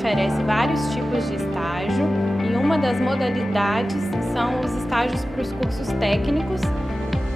oferece vários tipos de estágio e uma das modalidades são os estágios para os cursos técnicos,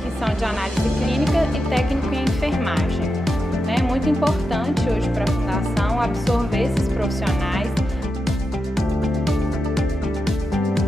que são de análise clínica e técnico em enfermagem. É muito importante hoje para a Fundação absorver esses profissionais.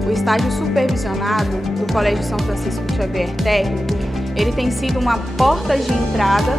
O estágio supervisionado do Colégio São Francisco Xavier Técnico, ele tem sido uma porta de entrada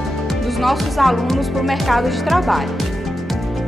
dos nossos alunos para o mercado de trabalho.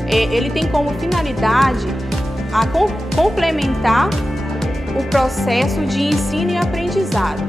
Ele tem como finalidade a complementar o processo de ensino e aprendizado.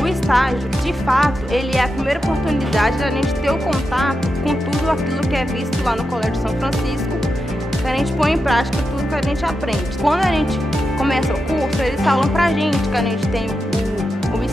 O estágio, de fato, ele é a primeira oportunidade da gente ter o contato com tudo aquilo que é visto lá no Colégio São Francisco, que a gente põe em prática tudo que a gente aprende. Quando a gente começa o curso, eles falam pra gente que a gente tem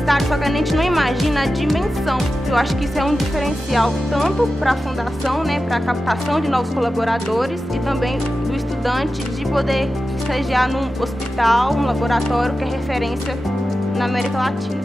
estágio, só que a gente não imagina a dimensão. Eu acho que isso é um diferencial tanto para a fundação, né, para a captação de novos colaboradores e também do estudante de poder estagiar num hospital, um laboratório que é referência na América Latina.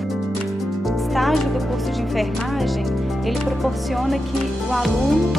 O estágio do curso de enfermagem, ele proporciona que o aluno,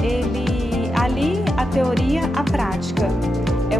ele ali a teoria, a prática.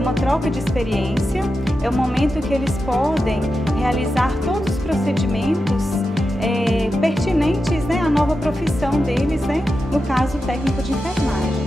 Uma troca de experiência, é o momento que eles podem realizar todos os procedimentos é, pertinentes né, à nova profissão deles, né, no caso técnico de enfermagem.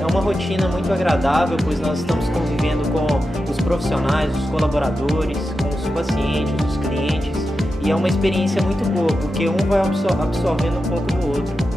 É uma rotina muito agradável, pois nós estamos convivendo com os profissionais, os colaboradores, com os pacientes, os clientes, e é uma experiência muito boa, porque um vai absorvendo um pouco do outro.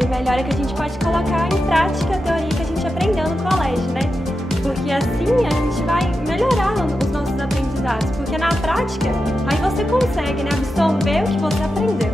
E o melhor é que a gente pode colocar em prática a teoria que a gente aprendeu no colégio, né? Porque assim a gente vai melhorar os nossos aprendizados, porque na prática aí você consegue né, absorver o que você aprendeu.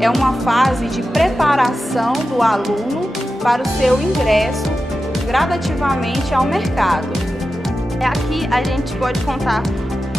É uma fase de preparação do aluno para o seu ingresso gradativamente ao mercado. É aqui a gente pode contar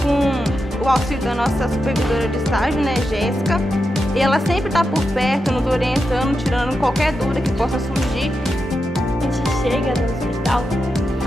com o auxílio da nossa supervisora de estágio, né, Jéssica. E ela sempre está por perto, nos orientando, tirando qualquer dúvida que possa surgir. A gente chega no hospital,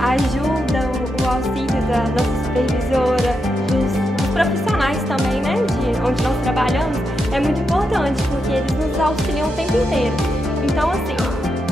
ajuda o, o auxílio da nossa supervisora, dos, dos profissionais também, né, de onde nós trabalhamos, é muito importante, porque eles nos auxiliam o tempo inteiro. Então, assim,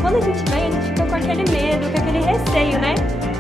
quando a gente vem, a gente fica com aquele medo, com aquele receio, né?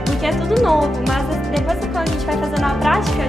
Porque é tudo novo, mas depois quando a gente vai fazendo a prática,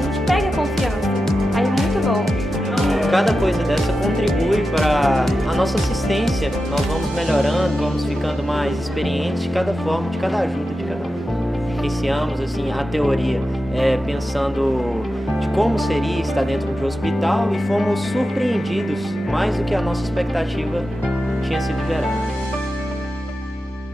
Cada coisa dessa contribui para a nossa assistência. Nós vamos melhorando, vamos ficando mais experientes de cada forma, de cada ajuda, de cada um. Iniciamos assim a teoria é, pensando de como seria estar dentro de um hospital e fomos surpreendidos mais do que a nossa expectativa tinha sido gerada.